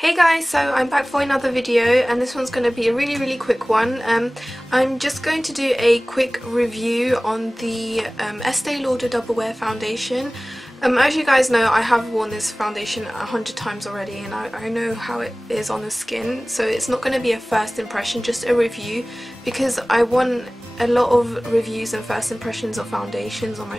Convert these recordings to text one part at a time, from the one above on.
Hey guys, so I'm back for another video and this one's going to be a really really quick one. Um, I'm just going to do a quick review on the um, Estee Lauder Double Wear Foundation. Um, as you guys know, I have worn this foundation a hundred times already and I, I know how it is on the skin, so it's not going to be a first impression, just a review because I want a lot of reviews and first impressions of foundations on my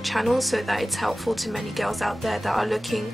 channel so that it's helpful to many girls out there that are looking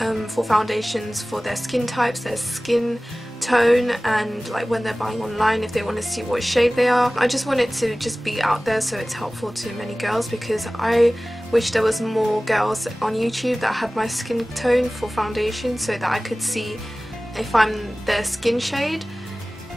um, for foundations for their skin types, their skin tone and like when they're buying online if they want to see what shade they are. I just want it to just be out there so it's helpful to many girls because I wish there was more girls on YouTube that had my skin tone for foundation so that I could see if I'm their skin shade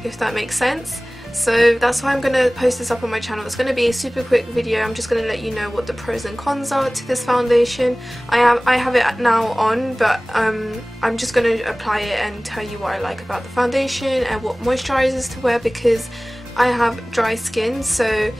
if that makes sense. So that's why I'm going to post this up on my channel. It's going to be a super quick video. I'm just going to let you know what the pros and cons are to this foundation. I have, I have it now on but um, I'm just going to apply it and tell you what I like about the foundation and what moisturizers to wear because I have dry skin so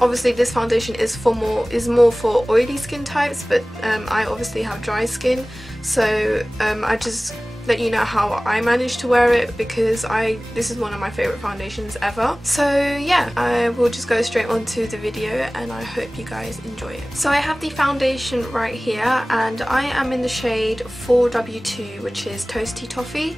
obviously this foundation is for more is more for oily skin types but um, I obviously have dry skin so um, I just let you know how I managed to wear it because I this is one of my favourite foundations ever. So yeah, I will just go straight on to the video and I hope you guys enjoy it. So I have the foundation right here and I am in the shade 4W2 which is Toasty Toffee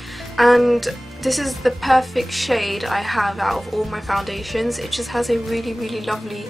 and this is the perfect shade I have out of all my foundations. It just has a really really lovely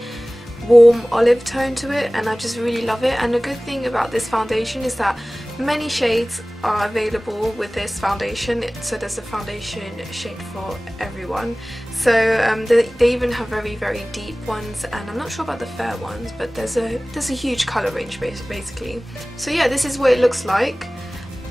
warm olive tone to it and I just really love it. And the good thing about this foundation is that many shades are available with this foundation so there's a foundation shade for everyone. So um, they, they, even have very very deep ones and I'm not sure about the fair ones but there's a there's a huge colour range basically. So yeah this is what it looks like.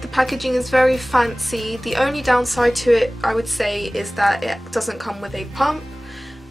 The packaging is very fancy. The only downside to it I would say is that it doesn't come with a pump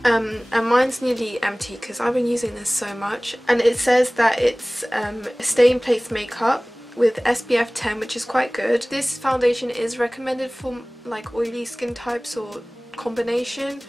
um, and mine's nearly empty because I've been using this so much and it says that it's um, stay in place makeup with SPF 10 which is quite good. This foundation is recommended for like oily skin types or combination.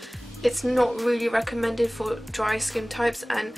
It's not really recommended for dry skin types and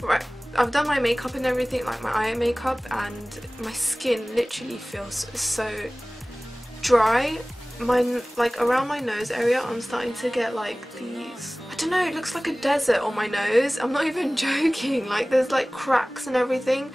right I've done my makeup and everything like my eye makeup and my skin literally feels so dry my like around my nose area I'm starting to get like these I don't know it looks like a desert on my nose. I'm not even joking. Like there's like cracks and everything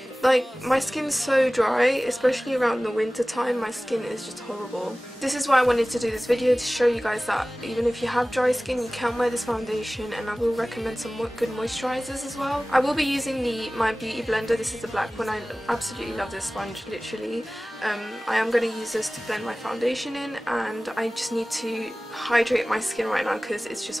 like my skin's so dry especially around the winter time my skin is just horrible. This is why I wanted to do this video to show you guys that even if you have dry skin you can wear this foundation and I will recommend some good moisturizers as well. I will be using the my beauty blender. This is the black one. I absolutely love this sponge literally. Um, I am going to use this to blend my foundation in and I just need to hydrate my skin right now because it's just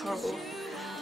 horrible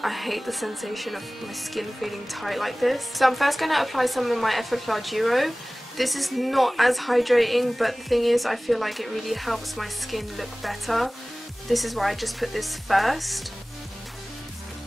I hate the sensation of my skin feeling tight like this. So I'm first going to apply some of my Effaclar Duo. This is not as hydrating but the thing is I feel like it really helps my skin look better. This is why I just put this first.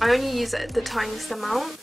I only use the tiniest amount.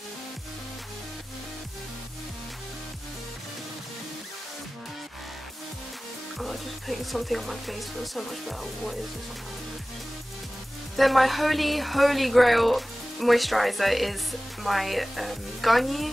Oh, just putting something on my face feels so much better. What is this? Then my holy, holy grail moisturizer is my um, Garnier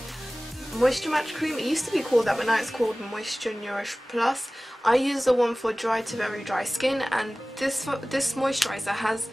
Moisture Match Cream. It used to be called that, but now it's called Moisture Nourish Plus. I use the one for dry to very dry skin, and this this moisturizer has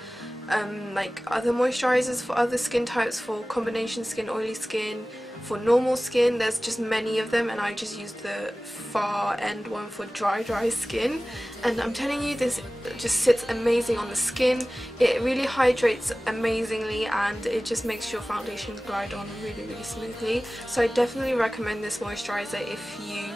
um, like other moisturizers for other skin types, for combination skin, oily skin, for normal skin there's just many of them and I just used the far end one for dry dry skin. And I'm telling you this just sits amazing on the skin. It really hydrates amazingly and it just makes your foundation glide on really really smoothly. So I definitely recommend this moisturizer if you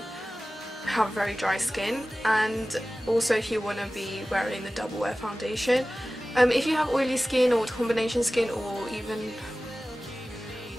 have very dry skin and also if you want to be wearing the double wear foundation um, if you have oily skin or combination skin or even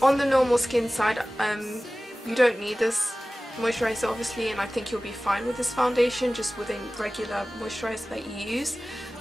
on the normal skin side, um, you don't need this moisturizer obviously and I think you'll be fine with this foundation just with a regular moisturizer that you use.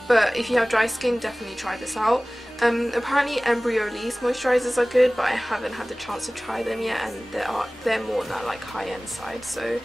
But if you have dry skin definitely try this out. Um, apparently Embryolisse moisturizers are good but I haven't had the chance to try them yet and they are they're more on that like high-end side so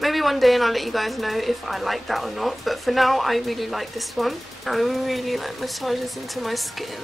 maybe one day and I'll let you guys know if I like that or not but for now I really like this one I really like massages into my skin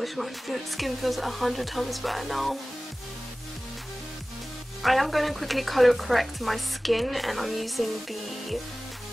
gosh, my skin feels a hundred times better now. I am going to quickly colour correct my skin and I'm using the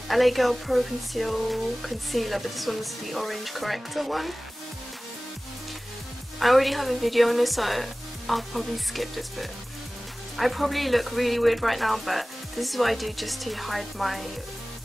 LA Girl Pro Conceal Concealer but this one's the orange corrector one. I already have a video on this so I'll probably skip this bit. I probably look really weird right now but this is what I do just to hide my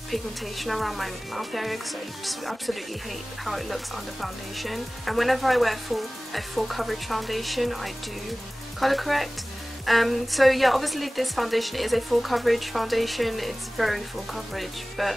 pigmentation around my mouth area because I just absolutely hate how it looks under foundation. And whenever I wear full a full coverage foundation I do colour correct. Um, so yeah obviously this foundation is a full coverage foundation. It's very full coverage but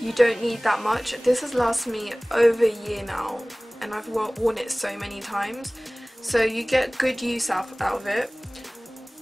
you don't need that much. This has lasted me over a year now and I've worn it so many times so you get good use out, out of it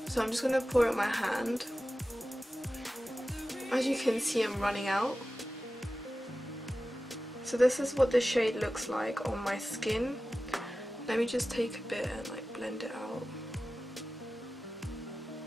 so I'm just going to pour it my hand as you can see I'm running out. So this is what the shade looks like on my skin. Let me just take a bit and like blend it out.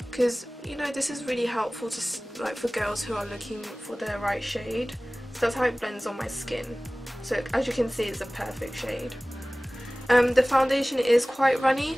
Because you know this is really helpful to like for girls who are looking for their right shade. So that's how it blends on my skin. So as you can see it's a perfect shade. Um, the foundation is quite runny.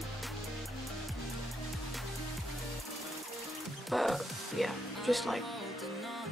But yeah, just like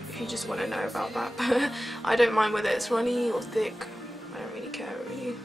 if you just want to know about that. I don't mind whether it's runny or thick. I don't really care really.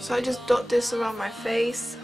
So I just dot this around my face.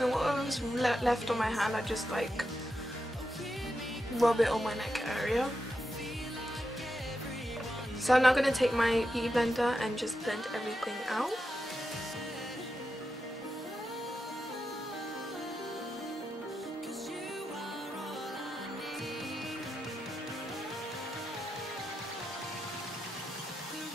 And what was le left on my hand, I just like rub it on my neck area. So I'm now going to take my beauty blender and just blend everything out.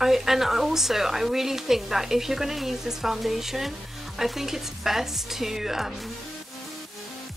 I and also I really think that if you're going to use this foundation I think it's best to um,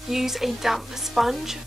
use a damp sponge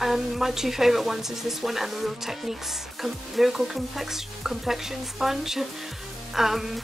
um, my two favourite ones is this one and the Real Techniques Com Miracle Complex Complexion Sponge. Um,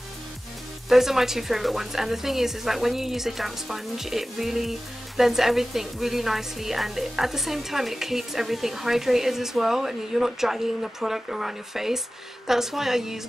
those are my two favourite ones. And the thing is is like when you use a damp sponge it really blends everything really nicely and it, at the same time it keeps everything hydrated as well and you're not dragging the product around your face. That's why I use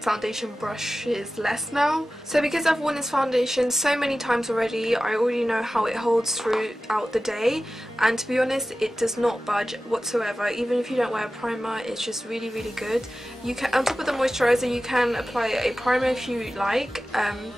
foundation brush is less now. So because I've worn this foundation so many times already, I already know how it holds throughout the day and to be honest it does not budge whatsoever. Even if you don't wear a primer it's just really really good. You can On top of the moisturiser you can apply a primer if you like. Um,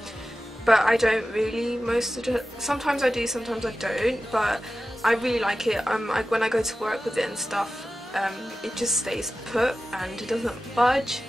but I don't really most of the sometimes I do sometimes I don't but I really like it um, I, when I go to work with it and stuff um, it just stays put and it doesn't budge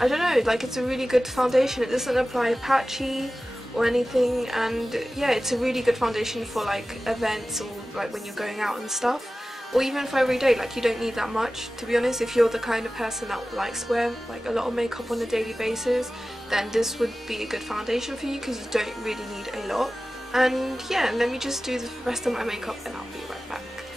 I don't know, like it's a really good foundation. It doesn't apply patchy or anything and yeah, it's a really good foundation for like events or like when you're going out and stuff. Or even for every day, like you don't need that much. To be honest, if you're the kind of person that likes to wear like a lot of makeup on a daily basis, then this would be a good foundation for you because you don't really need a lot. And yeah, let me just do the rest of my makeup and I'll be right back.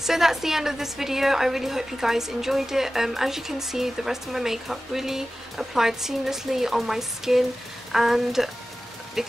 So that's the end of this video. I really hope you guys enjoyed it. Um, as you can see, the rest of my makeup really applied seamlessly on my skin and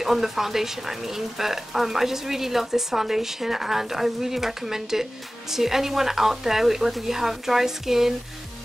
on the foundation I mean but um, I just really love this foundation and I really recommend it to anyone out there whether you have dry skin,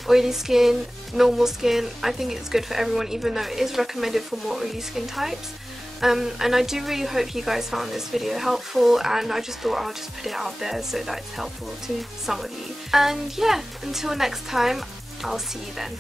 oily skin, normal skin I think it's good for everyone even though it is recommended for more oily skin types um, and I do really hope you guys found this video helpful and I just thought I'll just put it out there so that it's helpful to some of you. And yeah, until next time, I'll see you then.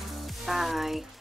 Bye!